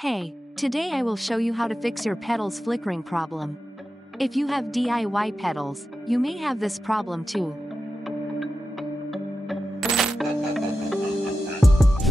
Hey, today I will show you how to fix your pedals flickering problem. If you have DIY pedals, you may have this problem too.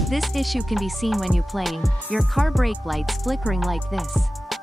This issue can be seen when you playing, your car brake lights flickering like this.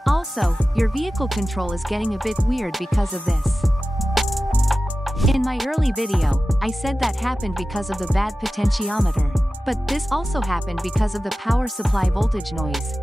Also, your vehicle control is getting a bit weird because of this. In my early video, I said that happened because of the bad potentiometer. But this also happened because of the power supply voltage noise.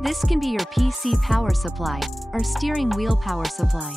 This can be your PC power supply, or steering wheel power supply.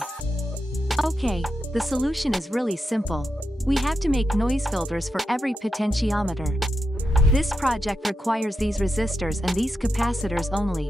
Okay, the solution is really simple. We have to make noise filters for every potentiometer. This project requires these resistors and these capacitors only.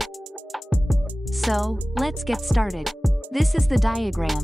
So, let's get started. This is the diagram.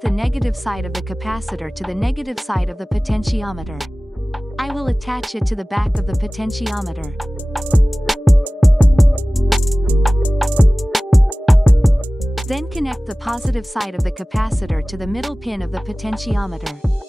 The negative side of the capacitor to the negative side of the potentiometer. I will attach it to the back of the potentiometer. Then connect the positive side of the capacitor to the middle pin of the potentiometer.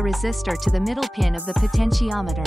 The resistor to the middle pin of the potentiometer.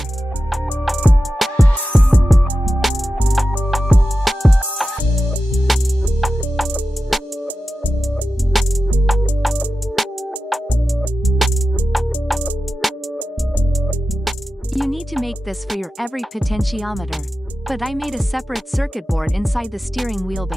You need to make this for your every potentiometer. But I made a separate circuit board inside the steering wheel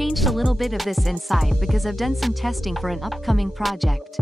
changed a little bit of this inside because I've done some testing for an upcoming project.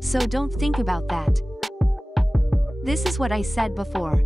So don't think about that. This is what I said before.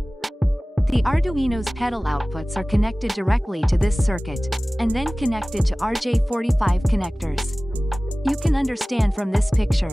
The Arduino's pedal outputs are connected directly to this circuit, and then connected to RJ45 connectors. You can understand from this picture.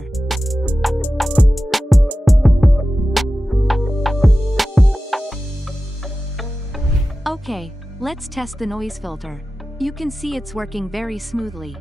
Okay, let's test the noise filter. You can see it's working very smoothly.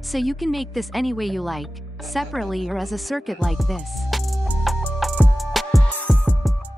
So you can make this any way you like, separately or as a circuit like this.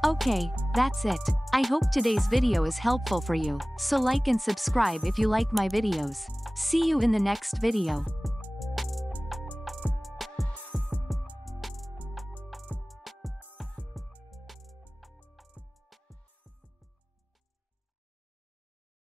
Okay, that's it. I hope today's video is helpful for you, so like and subscribe if you like my videos. See you in the next video.